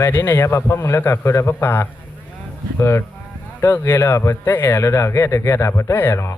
ဝဲဒီနေရပါဖမလကခရပပါဘတော့ကလေးဘတဲ့ရလို့တော့ကဲတကဲတာဘတဲ့ရတော့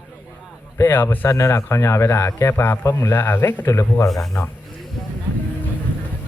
တဲ့ရပစနနာခေါညာပဲတာကဲပါဖမလအဝဲကတလို့ဖို့ကတော့နော်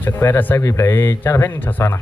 ချက်ကွဲတာစိုက်ပြီလေကြားဖဲနေထဆနာ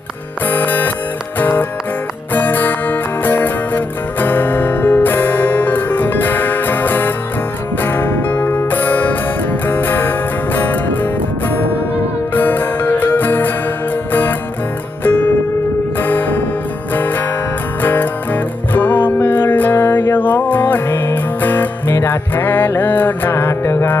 เลอนาเตกา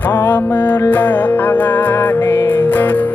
พอมือเลออากานี่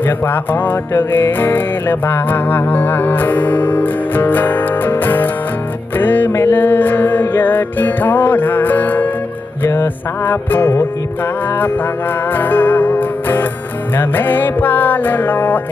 ยกว่าออเตเกเลบาตือไม่เลยเยอะที่ท้อนาเยอะสาโพอีพาปากานาเมปาเลลอแอ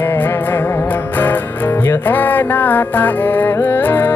Giờ e na ta e Nana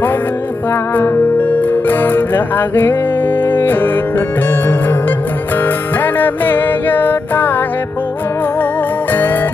ผมฟ้าเละอะไรก็เดิมนั่นเมยได้ผู้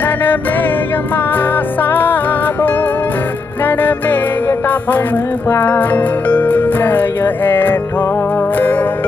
นั่นเมยมาซาบนั่นเมยตาผมฟ้าเลยเอทอง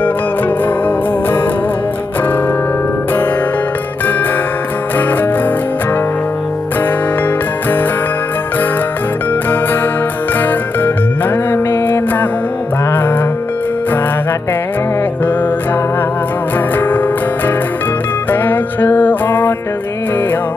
ตรีออ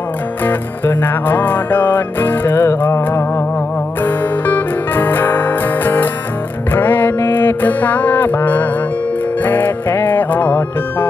คือนาออดอนนี่เธอออจะขาบาแม่แต่อจะคอ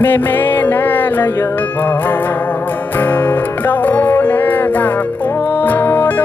แม่แม่แน่ละเยอะกอโดแน่ดาโคโด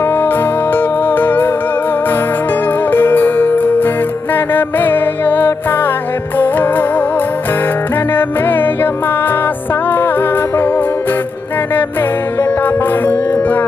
แน่เนอแม่เยอะตาให้พู masabo Neneme yeta pamuba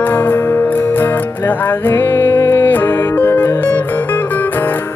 Le hare kene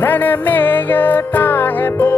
Neneme yeta hebo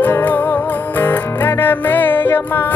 Neneme yama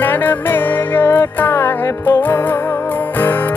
นานาเมยตาเอโพ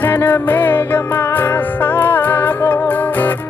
นานาเมยมาซาโบ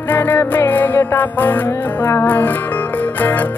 นานาเมยตาพงปา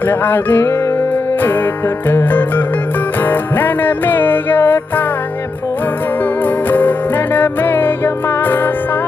เลอาเกกเดนานาเมยตาเอโพนานาเมยมาซา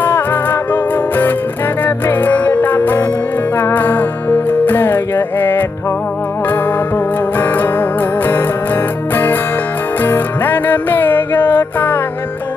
โบนานาเมยตาพงปาเลยเอทอโบ Nana me yo ta e po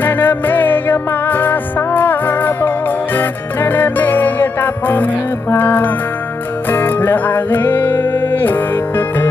Nana me yo ma sa bo Nana me yo ta po me pa Le a ge ke de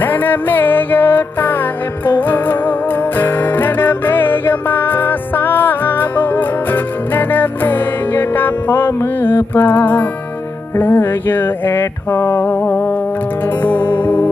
Nana me yo ta e po Nana me yo ma sa bo Nana me yo ta po me pa Le yo e tho bo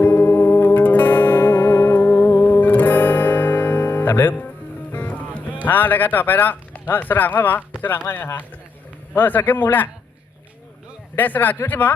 เอารายการต่อไปแล้วเออสรังว่าหมอสรังว่าไงฮะเออสรังเก็บหมูแหละได้สระจุดที่หมอ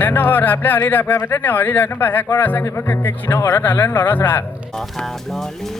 นั่นนอร์ดับแล้วรีดับกันไปเต้นเนี่ยรีดับน้ำบาแฮกว่าสักทีเพื่อเก็บชิโนอร์ดับแล้วรอรัสระออาบลอลี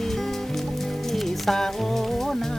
สาวนา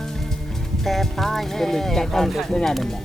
แต่พลายแห่ chắc ăn được cái nhà này là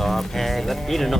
รอแพ้ rất ít rồi nó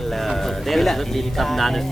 đây là rất ít tầm đàn rồi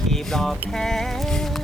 ขีบรอแพ้บ่เดอโจตาปาลงเสิร์ฟ cái gì cái gì thế ร nào อแพ้เลเวกีแม่แม่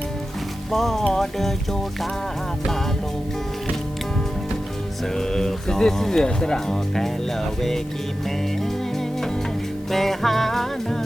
หานา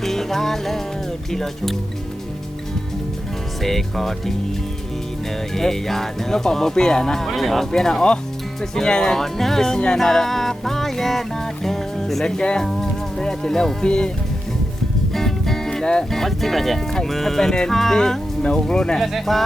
ที่กาเลที่เราชูเซคอทีเนเอยาเน nó còn một bia à nè một bia nào ô cái xin nhà này cái xin nhà nào đó thì lấy cái đây là chỉ lấy một phi แล้ว Apa sih aja? ใครใครเป็นที่แมวกรูเนี่ยฟ้า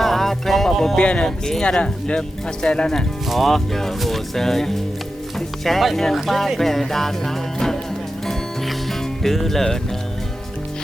พอปะเปียเนี่ยสิญาละเดพาสเตลน่ะ Oh, เจอโอเซอร์แช่เนื้อฟ้าแควดานนาดื้อเลอเนอ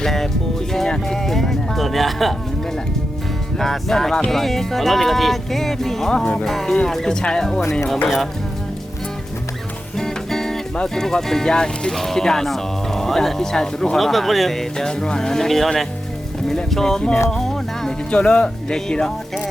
แลปูสิแย่ญาที่ขึ้นมาเนี่ยตัวเนี้ยมันเป็นละลาเนี่ยซามาเกปล่อ มาตุรุกับปริยาที่ที่ดาเนาะที่ชายตุรุกับ Nó có bao nhiêu? เดิมตุรุกับ Nó มี đâu này? มีเล่มโชมีโมเนี่ยนามีที่โจเลเล็กกี่แล้วแท้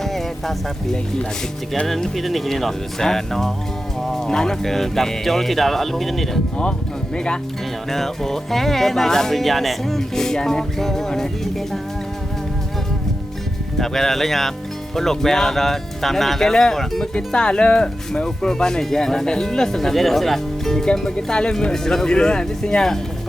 ตาสปี Là trực trực ra nó phi này kia nọ. คือแสนน้อ Đập cho nó thì đập nó phi này đấy. อ๋อเมกา Bây giờ. เนอโอแอ Đập bên nhà này. ปริยาเนี่ยอันนี้ดับกันแล้วยังก็หลกแววแล้วตามนานแกแล้เลวยเมื่อกี้ตาเลยไม่อุกรบ้านเนี่ยนะ Nó lật sừng đây là sẽ là. นี่แกเมื่อกี้ตาเลยไม่อุกรบ้านที่สิญา Có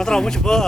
tao muốn chụp bơ.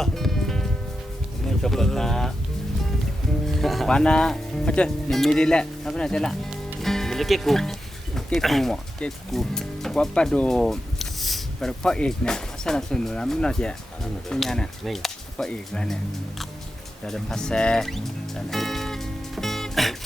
นี่ก็เปิดมาวันน่ะเขาจะนี่มีดีแหละทำเป็นอะไรละ Mình nó kết cục. เก๊กูหมอเก๊กูว่าปะโดปะพ่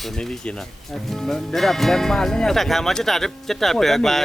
อเอกเนี่ยสนับสนุนแล้วมันน่าจะสิญาเนี่ย Đây. พ่อเอกแล้วเนี่ยเดี๋ยวจะพัสแซแล้วเนี่ย Tôi nên đi chuyện nào. เดี๋ยวรับเล่มมาแล้วเนี่ยแต่ขามาจะตัดจะตัดเปลือกมา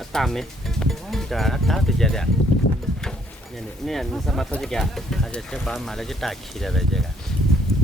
À, tạm đi. จะท้าติดจะเนี่ย Nè nè, nè, nó sao mà tôi chỉ cả. อาจจะเจ้าบ้านมาแล้วจะตัดขีดอะไรเจ๊กัน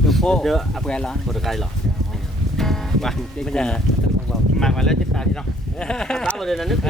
ดูโฟเดี๋ยวอับแกแล้ว Một cái lọ. มา Bây giờ không vào. มามาแล้วจะตัดที่เนาะ Tao vào đây là nước.